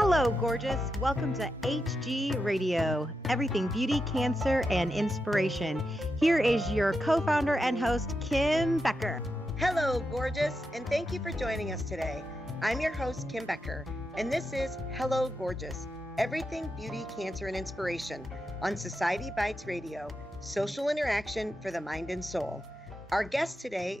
Hello, gorgeous. Welcome to HG Radio, everything beauty, cancer, and inspiration. Here is your co founder and host, Kim Becker. Hello, gorgeous, and thank you for joining us today. I'm your host, Kim Becker, and this is Hello, Gorgeous Everything Beauty, Cancer, and Inspiration on Society Bytes Radio, social interaction for the mind and soul. Our guest today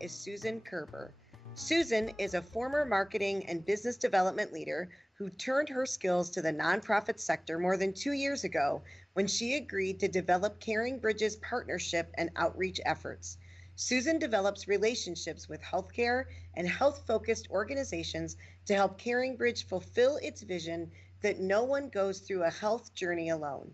is Susan Kerber. Susan is a former marketing and business development leader who turned her skills to the nonprofit sector more than two years ago when she agreed to develop Caring Bridges partnership and outreach efforts. Susan develops relationships with healthcare and health focused organizations to help Caring Bridge fulfill its vision that no one goes through a health journey alone.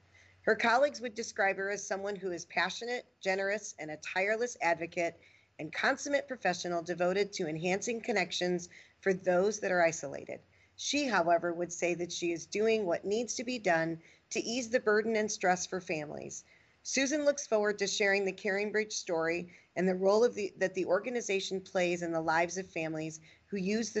Her colleagues would describe her as someone who is passionate, generous, and a tireless advocate and consummate professional devoted to enhancing connections for those that are isolated. She, however, would say that she is doing what needs to be done to ease the burden and stress for families. Susan looks forward to sharing the Caring Bridge story and the role the, that the organization plays in the lives of families who use the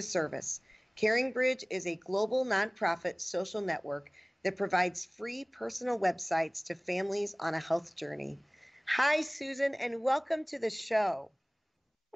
service. Caring Bridge is a global nonprofit social network that provides free personal websites to families on a health journey. Hi, Susan, and welcome to the show.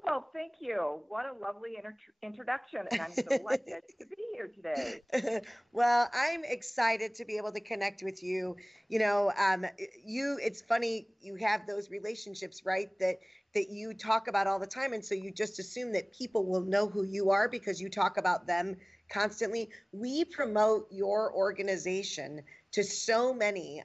Well, thank you. What a lovely inter- introduction, and I'm delighted to be here today. well, I'm excited to be able to connect with you. You know, um, you. It's funny you have those relationships, right? That that you talk about all the time, and so you just assume that people will know who you are because you talk about them constantly. We promote your organization to so many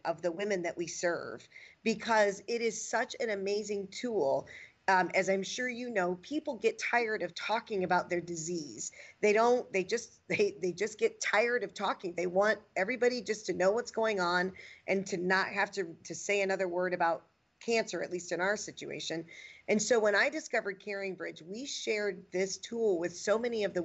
of the women that we serve because it is such an amazing tool um, as I'm sure you know, people get tired of talking about their disease. They don't. They just they they just get tired of talking. They want everybody just to know what's going on and to not have to to say another word about cancer, at least in our situation. And so when I discovered Caring Bridge, we shared this tool with so many of the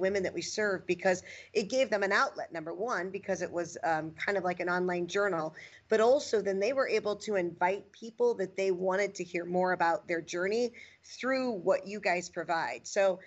women that we serve because it gave them an outlet, number one, because it was um, kind of like an online journal, but also then they were able to invite people that they wanted to hear more about their journey through what you guys provide. So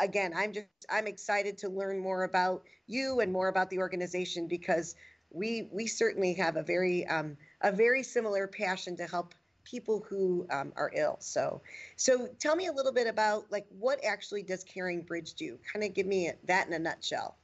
again, I'm just, I'm excited to learn more about you and more about the organization because we, we certainly have a very, um, a very similar passion to help people who um, are ill. So, so tell me a little bit about like what actually does Caring Bridge do? Kind of give me that in a nutshell.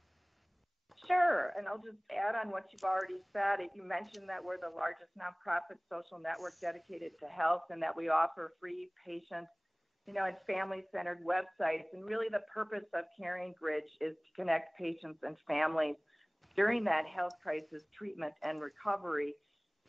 Sure, and I'll just add on what you've already said. You mentioned that we're the largest nonprofit social network dedicated to health, and that we offer free patient, you know, and family-centered websites. And really, the purpose of Caring Bridge is to connect patients and families during that health crisis treatment and recovery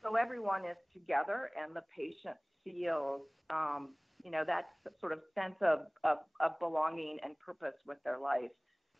so everyone is together and the patient feels, um, you know, that sort of sense of, of, of, belonging and purpose with their life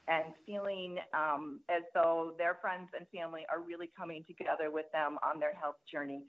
and feeling um, as though their friends and family are really coming together with them on their health journey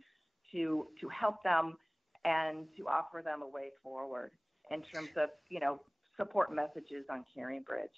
to, to help them and to offer them a way forward in terms of, you know, support messages on Caring Bridge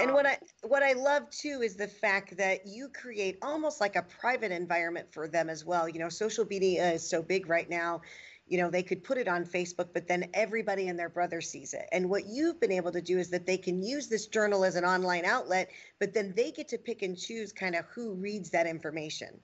and what um, I what I love too is the fact that you create almost like a private environment for them as well. You know, social media is so big right now. You know, they could put it on Facebook, but then everybody and their brother sees it. And what you've been able to do is that they can use this journal as an online outlet, but then they get to pick and choose kind of who reads that information.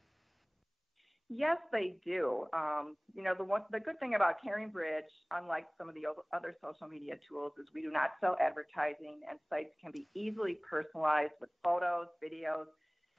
Yes, they do. Um, you know, the one, the good thing about Caring Bridge, unlike some of the other social media tools, is we do not sell advertising, and sites can be easily personalized with photos, videos,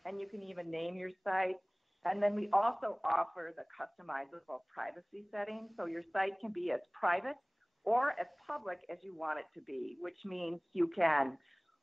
and you can even name your site. And then we also offer the customizable privacy settings, so your site can be as private or as public as you want it to be, which means you can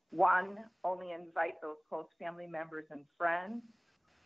one only invite those close family members and friends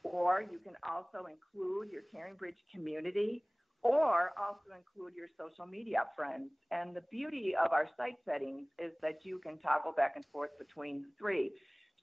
or you can also include your Caring Bridge community or also include your social media friends. And the beauty of our site settings is that you can toggle back and forth between the three.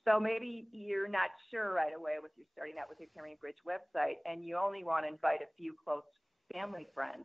So maybe you're not sure right away with you starting out with your Caring Bridge website and you only want to invite a few close family friends.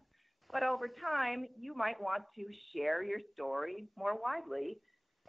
But over time, you might want to share your story more widely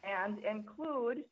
and include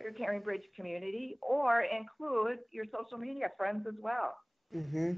your Caring Bridge community or include your social media friends as well. Mm-hmm.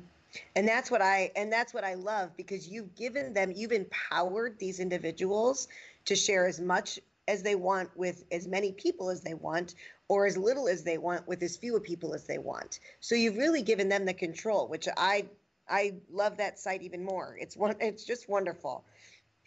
And that's what I and that's what I love because you've given them, you've empowered these individuals to share as much as they want with as many people as they want, or as little as they want with as few people as they want. So you've really given them the control, which I I love that site even more. It's one it's just wonderful.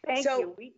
Thank so, you. We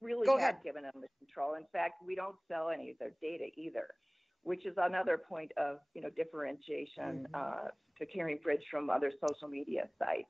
really have ahead. given them the control. In fact, we don't sell any of their data either, which is another point of you know differentiation mm-hmm. uh, to Caring Bridge from other social media sites.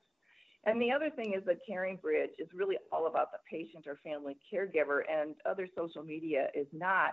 And the other thing is that Caring Bridge is really all about the patient or family caregiver, and other social media is not.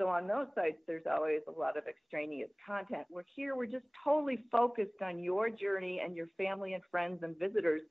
So on those sites, there's always a lot of extraneous content. We're here, we're just totally focused on your journey and your family and friends and visitors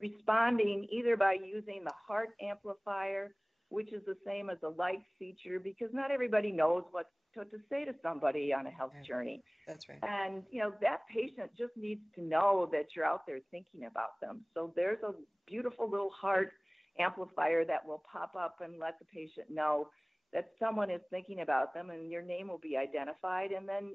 responding either by using the heart amplifier, which is the same as a like feature, because not everybody knows what to, to say to somebody on a health yeah, journey. That's right. And, you know, that patient just needs to know that you're out there thinking about them. So there's a beautiful little heart amplifier that will pop up and let the patient know that someone is thinking about them and your name will be identified. And then,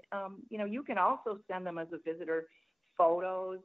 um, you know, you can also send them as a visitor photos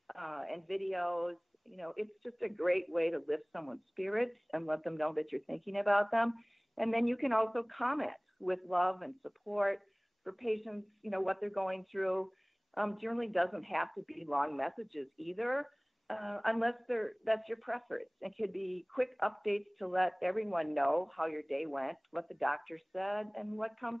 uh, and videos. You know, it's just a great way to lift someone's spirits and let them know that you're thinking about them. And then you can also comment with love and support for patients, you know, what they're going through. Um, generally doesn't have to be long messages either, uh, unless they're, that's your preference. It could be quick updates to let everyone know how your day went, what the doctor said, and what comes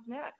next.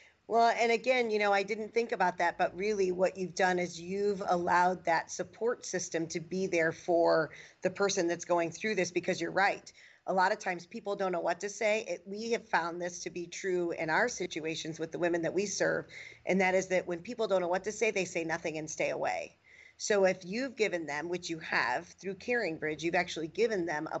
Well, and again, you know, I didn't think about that, but really what you've done is you've allowed that support system to be there for the person that's going through this because you're right a lot of times people don't know what to say. It, we have found this to be true in our situations with the women that we serve, and that is that when people don't know what to say, they say nothing and stay away. So if you've given them, which you have through Caring Bridge, you've actually given them a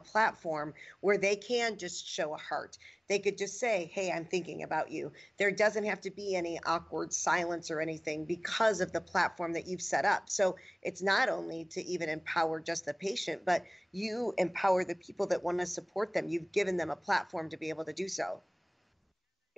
platform where they can just show a heart. They could just say, Hey, I'm thinking about you. There doesn't have to be any awkward silence or anything because of the platform that you've set up. So it's not only to even empower just the patient, but you empower the people that want to support them. You've given them a platform to be able to do so.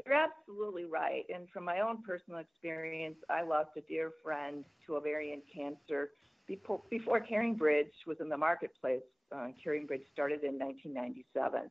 You're absolutely right. And from my own personal experience, I lost a dear friend to ovarian cancer before, before Caring Bridge was in the marketplace. Uh, Caring Bridge started in 1997.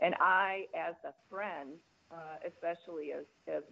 And I, as a friend, uh, especially as, as,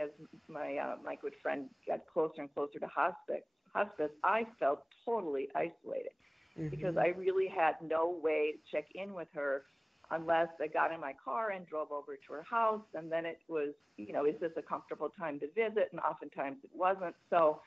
as my, uh, my good friend got closer and closer to hospice, hospice I felt totally isolated mm-hmm. because I really had no way to check in with her unless I got in my car and drove over to her house. And then it was, you know, is this a comfortable time to visit? And oftentimes it wasn't. So,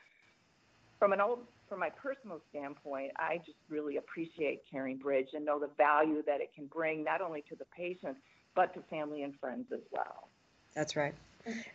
from an old, from my personal standpoint, I just really appreciate Caring Bridge and know the value that it can bring not only to the patient but to family and friends as well. That's right.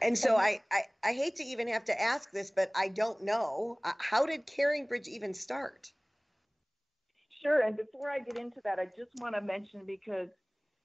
And so I, I, I hate to even have to ask this, but I don't know. Uh, how did Caring Bridge even start? Sure. And before I get into that, I just want to mention because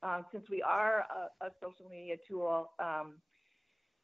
um, since we are a, a, social media tool, um,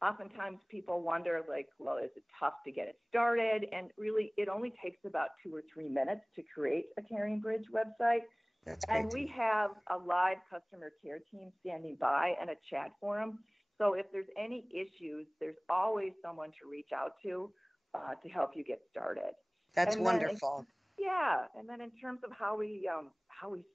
oftentimes people wonder, like, well, is it tough to get it started? And really, it only takes about two or three minutes to create a Caring Bridge website. That's and we have a live customer care team standing by and a chat forum. So if there's any issues, there's always someone to reach out to uh, to help you get started. That's and wonderful. Yeah, and then in terms of how we um, how we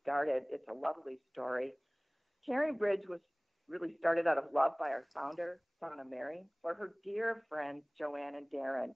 started, it's a lovely story. Caring Bridge was really started out of love by our founder, Sona Mehring, for her dear friends, Joanne and Darren,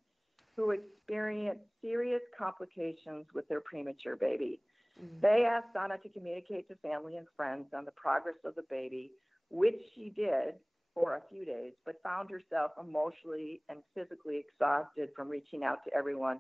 who experienced serious complications with their premature baby. Mm-hmm. They asked Sona to communicate to family and friends on the progress of the baby, which she did for a few days, but found herself emotionally and physically exhausted from reaching out to everyone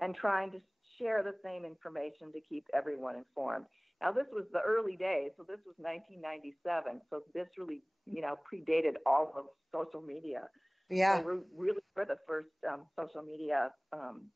and trying to share the same information to keep everyone informed. Now, this was the early days, so this was 1997. So this really, you know, predated all of social media. Yeah. So we're really for the first um, social media um,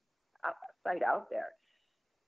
site out there.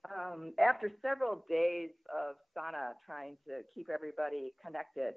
Um, after several days of Sona trying to keep everybody connected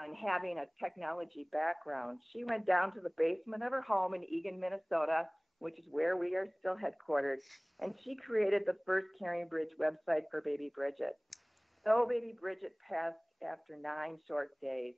and having a technology background, she went down to the basement of her home in Eagan, Minnesota, which is where we are still headquartered, and she created the first Caring Bridge website for baby Bridget. Though baby Bridget passed after nine short days,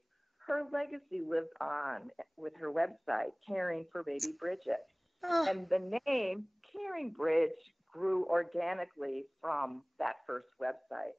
her legacy lived on with her website, Caring for Baby Bridget. Oh. And the name Caring Bridge grew organically from that first website.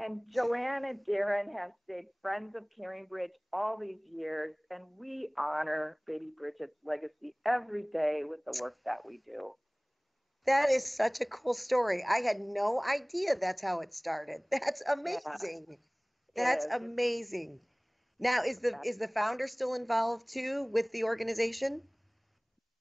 And Joanne and Darren have stayed friends of Caring Bridge all these years, and we honor Baby Bridget's legacy every day with the work that we do. That is such a cool story. I had no idea that's how it started. That's amazing. Yeah, that's amazing. Now, is the is the founder still involved too with the organization?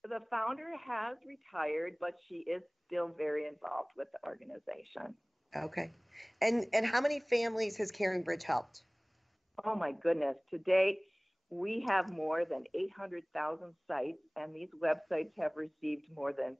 The founder has retired, but she is still very involved with the organization. Okay. And and how many families has CaringBridge helped? Oh my goodness. To date, we have more than 800,000 sites, and these websites have received more than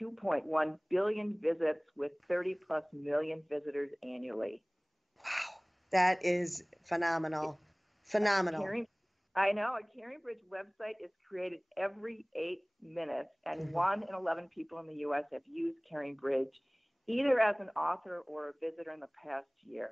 2.1 billion visits with 30 plus million visitors annually. Wow, that is phenomenal. Phenomenal. Caring, I know. A CaringBridge website is created every eight minutes, and mm-hmm. one in 11 people in the U.S. have used CaringBridge either as an author or a visitor in the past year.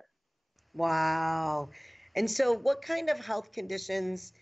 Wow. And so, what kind of health conditions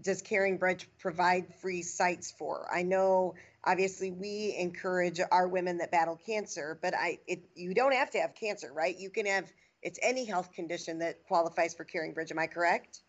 does CaringBridge provide free sites for? I know obviously we encourage our women that battle cancer, but I it you don't have to have cancer, right? You can have it's any health condition that qualifies for caring bridge Am I correct?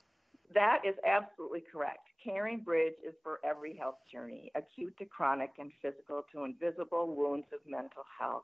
That is absolutely correct. caring bridge is for every health journey, acute to chronic and physical to invisible wounds of mental health.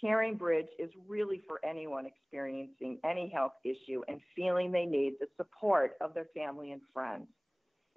caring bridge is really for anyone experiencing any health issue and feeling they need the support of their family and friends.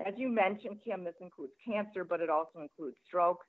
As you mentioned, Kim, this includes cancer, but it also includes stroke,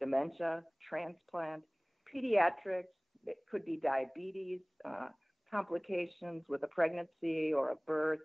dementia, transplant, pediatrics, it could be diabetes, uh, complications with a pregnancy or a birth.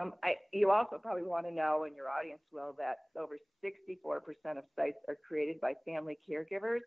Um, I, you also probably want to know, and your audience will, that over 64% of sites are created by family caregivers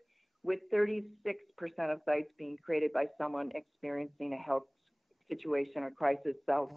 with 36% of sites being created by someone experiencing a health situation or crisis. So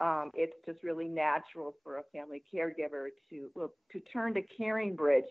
um, it's just really natural for a family caregiver to well, to turn to CaringBridge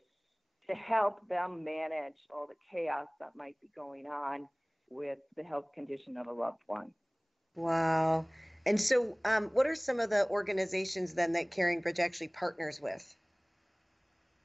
to help them manage all the chaos that might be going on with the health condition of a loved one. Wow. And so, um, what are some of the organizations then that CaringBridge actually partners with?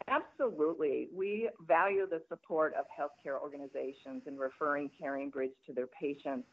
Absolutely. We value the support of healthcare organizations in referring CaringBridge to their patients.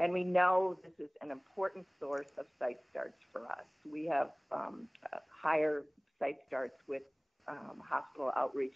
And we know this is an important source of site starts for us. We have um, higher site starts with um, hospital outreach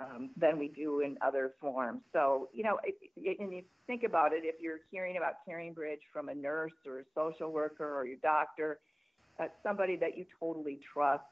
um, than we do in other forms. So, you know, and you think about it, if you're hearing about Caring Bridge from a nurse or a social worker or your doctor, uh, somebody that you totally trust,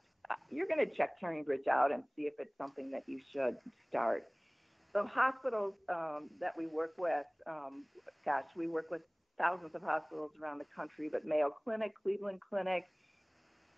you're going to check Caring Bridge out and see if it's something that you should start. The hospitals um, that we work with, um, gosh, we work with thousands of hospitals around the country, but Mayo Clinic, Cleveland Clinic,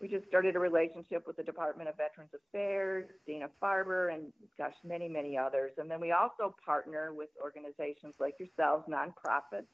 we just started a relationship with the Department of Veterans Affairs, Dana Farber, and gosh, many, many others. And then we also partner with organizations like yourselves, nonprofits,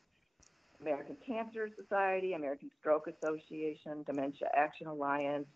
American Cancer Society, American Stroke Association, Dementia Action Alliance,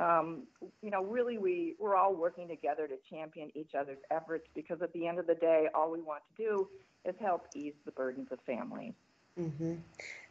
um, you know, really we, we're all working together to champion each other's efforts because at the end of the day, all we want to do is help ease the burdens of families. Mm-hmm.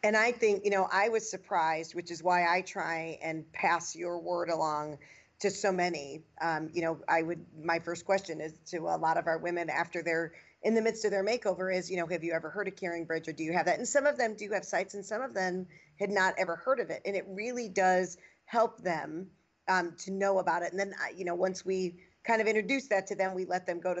And I think, you know, I was surprised, which is why I try and pass your word along to so many. Um, you know, I would, my first question is to a lot of our women after they're in the midst of their makeover is, you know, have you ever heard of CaringBridge or do you have that? And some of them do have sites and some of them had not ever heard of it. And it really does help them um, to know about it. And then, you know, once we kind of introduce that to them, we let them go to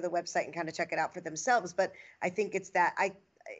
the website and kind of check it out for themselves. But I think it's that I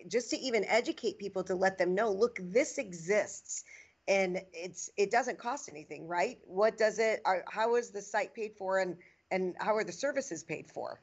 just to even educate people to let them know, look, this exists and it's it doesn't cost anything, right? What does it? Are, how is the site paid for, and and how are the services paid for?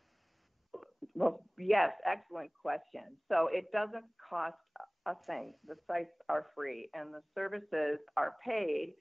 Well, yes, excellent question. So it doesn't cost a thing. The sites are free, and the services are paid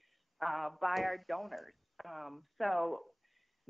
uh, by our donors. Um, so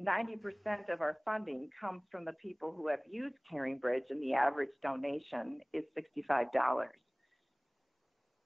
90% of our funding comes from the people who have used CaringBridge, and the average donation is $65,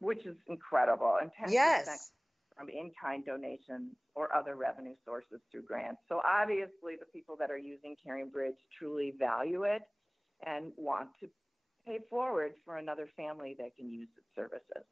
which is incredible. And 10% yes. from in kind donations or other revenue sources through grants. So obviously, the people that are using CaringBridge truly value it and want to pay forward for another family that can use its services.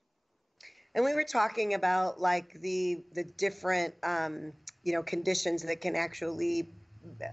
And we were talking about like the the different um, you know conditions that can actually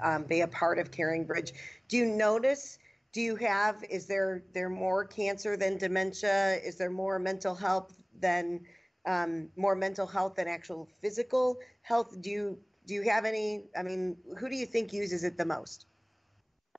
um, be a part of CaringBridge. Do you notice do you have? Is there there more cancer than dementia? Is there more mental health than um, more mental health than actual physical health? Do you do you have any? I mean, who do you think uses it the most?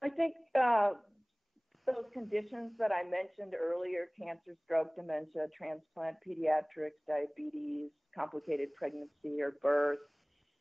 I think uh, those conditions that I mentioned earlier cancer, stroke, dementia, transplant, pediatrics, diabetes, complicated pregnancy or birth.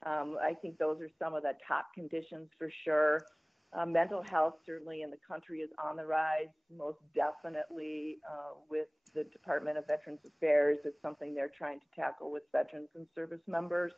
Um, I think those are some of the top conditions for sure. Uh, mental health, certainly in the country, is on the rise, most definitely uh, with the Department of Veterans Affairs. It's something they're trying to tackle with veterans and service members.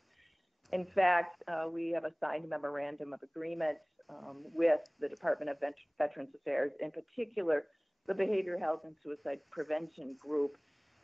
In fact, uh, we have a signed memorandum of agreement um, with the Department of Vet- Veterans Affairs, in particular, the Behavioral Health and Suicide Prevention Group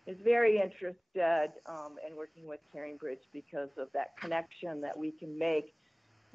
is very interested um, in working with CaringBridge because of that connection that we can make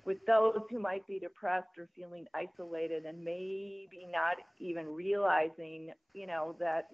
with those who might be depressed or feeling isolated and maybe not even realizing, you know, that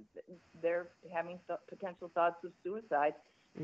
they're having th- potential thoughts of suicide.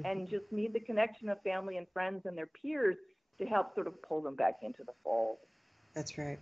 And just need the connection of family and friends and their peers to help sort of pull them back into the fold. That's right.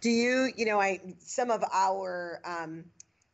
Do you, you know, I some of our um,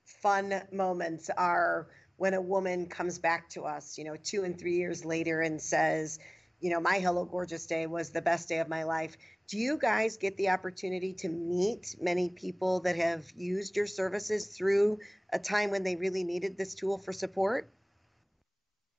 fun moments are when a woman comes back to us, you know, two and three years later and says, you know, my Hello Gorgeous Day was the best day of my life. Do you guys get the opportunity to meet many people that have used your services through a time when they really needed this tool for support?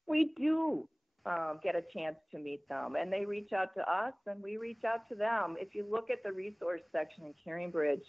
We do um, get a chance to meet them, and they reach out to us, and we reach out to them. If you look at the resource section in caring CaringBridge,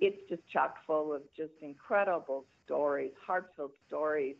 it's just chock full of just incredible stories, heartfelt stories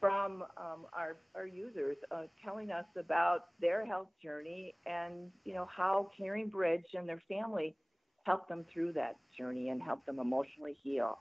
from um, our, our users uh, telling us about their health journey and you know how CaringBridge and their family helped them through that journey and helped them emotionally heal.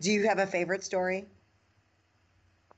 Do you have a favorite story?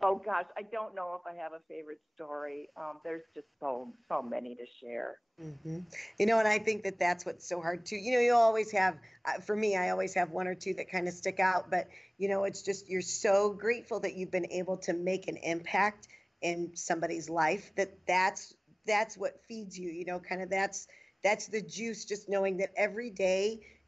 Oh gosh, I don't know if I have a favorite story. Um, there's just so so many to share. Mm-hmm. You know, and I think that that's what's so hard too. You know, you always have. Uh, for me, I always have one or two that kind of stick out. But you know, it's just you're so grateful that you've been able to make an impact in somebody's life. That that's that's what feeds you. You know, kind of that's that's the juice. Just knowing that every day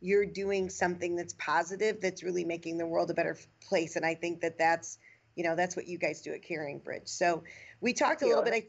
you're doing something that's positive, that's really making the world a better place. And I think that that's you know that's what you guys do at CaringBridge so we talked a little bit I,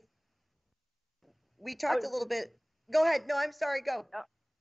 we talked a little bit go ahead no i'm sorry go. No,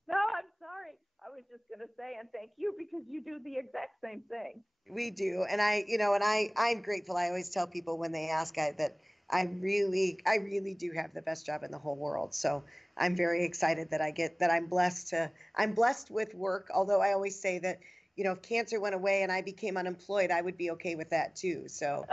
no i'm sorry i was just going to say and thank you because you do the exact same thing. We do and i you know and i i'm grateful i always tell people when they ask I, that i really i really do have the best job in the whole world so i'm very excited that i get that i'm blessed to i'm blessed with work although i always say that you know, if cancer went away and I became unemployed, I would be okay with that too. So,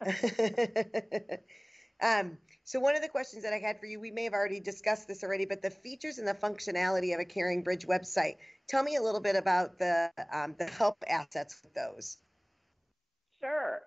um, so one of the questions that I had for you, we may have already discussed this already, but the features and the functionality of a Caring Bridge website. Tell me a little bit about the um, the help assets with those. Sure.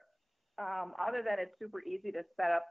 Um, other than it's super easy to set up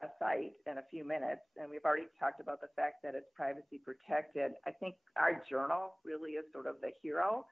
a site in a few minutes, and we've already talked about the fact that it's privacy protected. I think our journal really is sort of the hero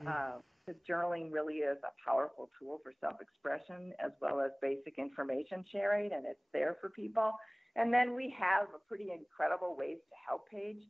Mm-hmm. Because uh, journaling really is a powerful tool for self expression as well as basic information sharing, and it's there for people. And then we have a pretty incredible ways to help page.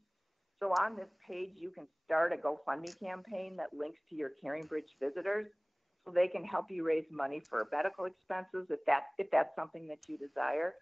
So on this page, you can start a GoFundMe campaign that links to your CaringBridge visitors so they can help you raise money for medical expenses if, that, if that's something that you desire.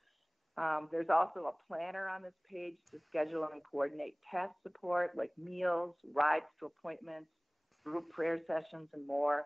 Um, there's also a planner on this page to schedule and coordinate test support like meals, rides to appointments, group prayer sessions, and more.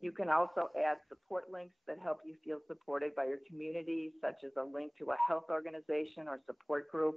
You can also add support links that help you feel supported by your community, such as a link to a health organization or support group.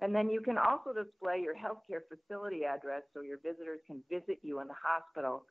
And then you can also display your healthcare facility address so your visitors can visit you in the hospital,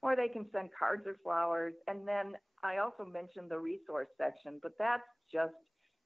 or they can send cards or flowers. And then I also mentioned the resource section, but that's just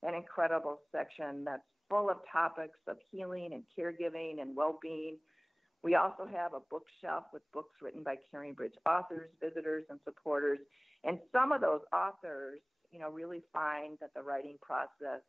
an incredible section that's full of topics of healing and caregiving and well being we also have a bookshelf with books written by CaringBridge authors, visitors, and supporters. And some of those authors, you know, really find that the writing process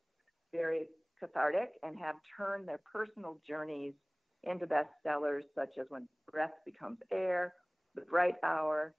very cathartic and have turned their personal journeys into bestsellers, such as When Breath Becomes Air, The Bright Hour.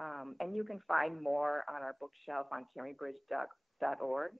Um, and you can find more on our bookshelf on caringbridge.org.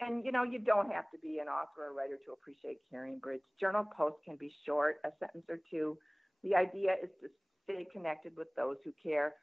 And you know, you don't have to be an author or writer to appreciate CaringBridge. Journal posts can be short, a sentence or two. The idea is to stay connected with those who care.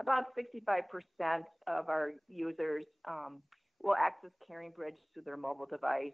About 65% of our users um, will access Caring Bridge through their mobile device.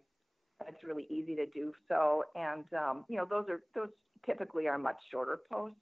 It's really easy to do so, and um, you know those are those typically are much shorter posts.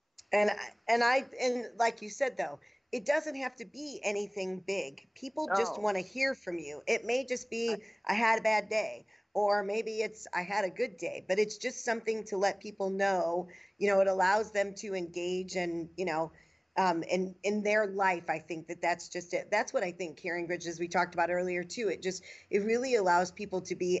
And and I and like you said though, it doesn't have to be anything big. People just want to hear from you. It may just be I had a bad day or maybe it's I had a good day, but it's just something to let people know, you know, it allows them to engage and, you know, um, in in their life, I think that that's just it. That's what I think Caring Bridge, as we talked about earlier too. It just it really allows people to be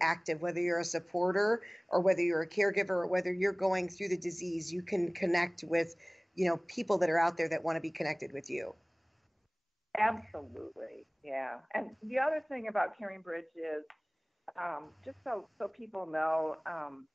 active, whether you're a supporter or whether you're a caregiver or whether you're going through the disease. You can connect with, you know, people that are out there that want to be connected with you. Absolutely, yeah. And the other thing about Caring Bridge is um, just so so people know, um,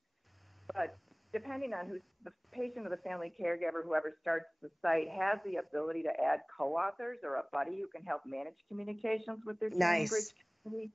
but depending on who's the patient or the family caregiver, whoever starts the site has the ability to add co-authors or a buddy who can help manage communications with their nice. Bridge community.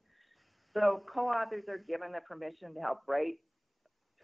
So co-authors are given the permission to help write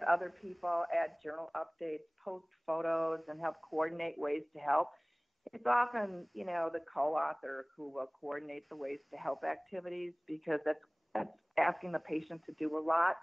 to other people, add journal updates, post photos, and help coordinate ways to help. It's often, you know, the co-author who will coordinate the ways to help activities because that's that's asking the patient to do a lot.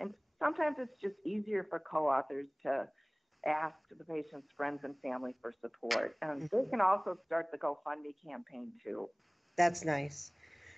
And sometimes it's just easier for co-authors to ask the patient's friends and family for support. And mm-hmm. they can also start the GoFundMe campaign too. That's nice.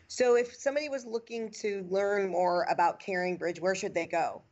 So if somebody was looking to learn more about Caring Bridge, where should they go?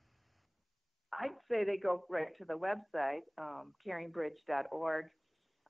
I'd say they go right to the website, um, caringbridge.org.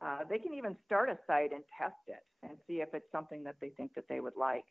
Uh, they can even start a site and test it and see if it's something that they think that they would like.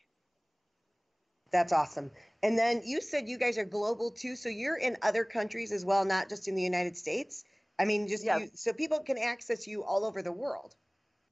That's awesome. And then you said you guys are global too, so you're in other countries as well, not just in the United States. I mean, just yes. you, so people can access you all over the world.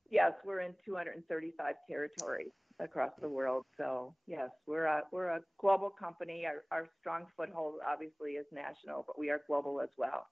Yes, we're in 235 territories across the world. So yes, we're a we're a global company. Our, our strong foothold obviously is national, but we are global as well.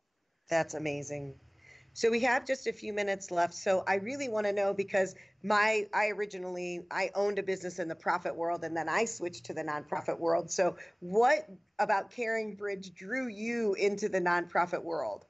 That's amazing. So we have just a few minutes left. So I really want to know because my I originally I owned a business in the profit world and then I switched to the nonprofit world. So what about Caring Bridge drew you into the nonprofit world?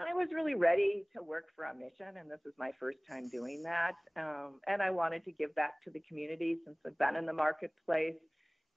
I was really ready to work for a mission, and this is my first time doing that. Um, and I wanted to give back to the community since I've been in the marketplace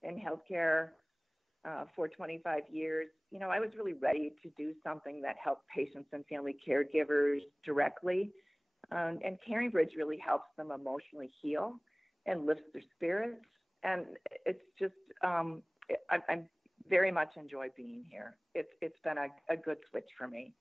in healthcare uh, for 25 years, you know, I was really ready to do something that helped patients and family caregivers directly. Um, and Caring Bridge really helps them emotionally heal and lifts their spirits. And it's just, um, I, I'm very much enjoy being here. It's it's been a, a good switch for me.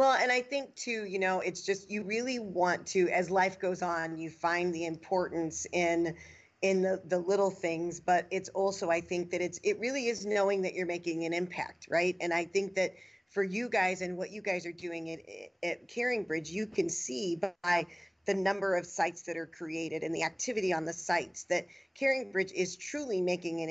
Well, and I think too, you know, it's just you really want to, as life goes on, you find the importance in in the, the little things but it's also i think that it's it really is knowing that you're making an impact right? And i think that for you guys and what you guys are doing at, at caring bridge you can see by the number of sites that are created and the activity on the sites that caring bridge is truly making an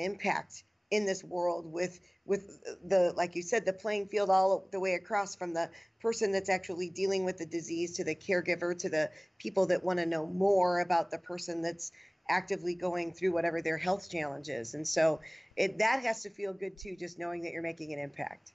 impact in this world with with the like you said the playing field all the way across from the person that's actually dealing with the disease to the caregiver to the people that want to know more about the person that's actively going through whatever their health challenge is. And so it that has to feel good too, just knowing that you're making an impact.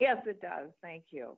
Yes, it does. Thank you.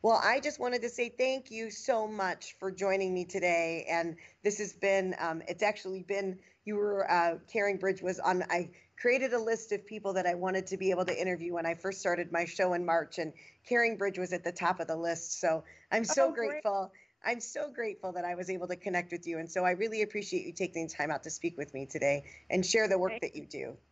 Well, I just wanted to say thank you so much for joining me today. And this has been, um, it's actually been, you were, uh, Caring Bridge was on, I created a list of people that I wanted to be able to interview when I first started my show in March, and Caring Bridge was at the top of the list. So I'm so oh, grateful. I'm so grateful that I was able to connect with you. And so I really appreciate you taking time out to speak with me today and share the work thank that you do.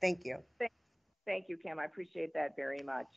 Thank you. Thank you, Kim. I appreciate that very much.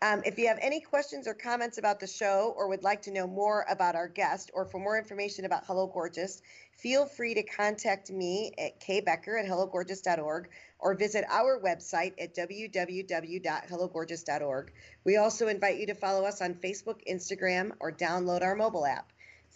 Um, if you have any questions or comments about the show or would like to know more about our guest or for more information about Hello Gorgeous, feel free to contact me at kbecker at hellogorgeous.org or visit our website at www.hellogorgeous.org. We also invite you to follow us on Facebook, Instagram, or download our mobile app.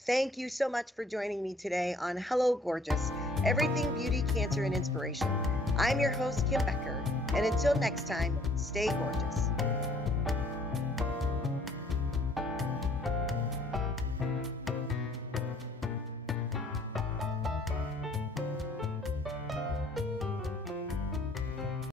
Thank you so much for joining me today on Hello Gorgeous Everything Beauty, Cancer, and Inspiration. I'm your host, Kim Becker, and until next time, stay gorgeous.